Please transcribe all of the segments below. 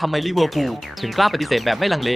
ทำไมลิเวอร์พูลถึงกล้าปฏิเสธแบบไม่ลังเล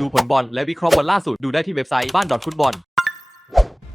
ดูผลบอลและวิเคราะห์บอลล่าสุดดูได้ที่เว็บไซต์บ้านดอทฟุตบอล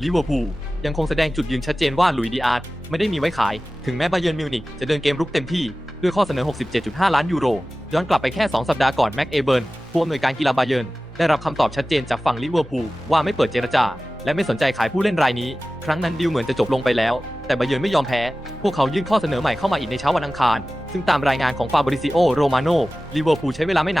ลิเวอร์พูลยังคงแสดงจุดยืนชัดเจนว่าลุยดีอาร์ตไม่ได้มีไว้ขาย ถึงแม้บาเยิร์นมิวนิกจะเดินเกมรุกเต็มที่ ด้วยข้อเสนอ 67.5 ล้านยูโร ย้อนกลับไปแค่ 2 สัปดาห์ก่อนแม็กเอเบิร์นผู้อำนวยการกีฬาบาเยิร์นได้รับคำตอบชัดเจนจากฝั่งลิเวอร์พูลว่าไม่เปิดเจรจา และไม่สนใจขายผู้เล่นรายนี้ ครั้งนั้นดีลเหมือนจะจบลงไปแล้ว แต่บาเยิร์นไม่ยอมแพ้ พวกเขายื่นข้อเสนอใหม่เข้ามาอีกในเช้าวันอังคาร ซึ่งตามรายงานของฟาบริซิโอ โรมาโนลิเวอร์พูลใช้เวลาไม่น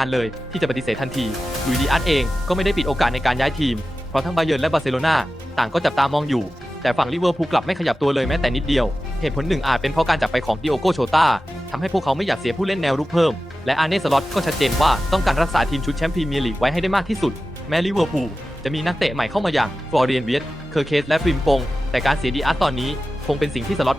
านเลย ที่จะปฏิเสธทันทีลุยดีอาร์ตเองก็ไม่ได้ปิดโอกาสในการย้ายทีม เพราะทั้งบาเยิร์นและบาร์เซโลนาต่างก็จับตามองอยู่ แต่ฝั่งลิเวอร์พูลกลับไม่ขยับตัวเลยแม้แต่นิดเดียว เหตุผลหนึ่งอาจเป็นเพราะการจับไปของดิโอโกโชตาทำให้พวกเขาไม่อยากเสียผู้เล่นแนวรุกเพิ่ม และอาร์เน่สล็อตก็ชัดเจนว่าต้องการรักษาทีมชุดแชมป์พรีเมียร์ลีกไว้ให้ได้มากที่สุดแม้ลิเวอร์พูล จะมีนักเตะใหม่เข้ามาอย่างฟลอเรียนเวียตเคอร์เคสและฟริมปง แต่การเสียดีอาร์ตตอนนี้ คงเป็นสิ่งที่สล็อต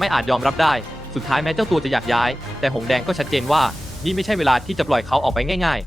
ไม่อาจยอมรับได้ สุดท้ายแม้เจ้าตัวจะอยากย้าย แต่หงแดงก็ชัดเจนว่า นี่ไม่ใช่เวลาที่จะปล่อยเขาออกไปง่าย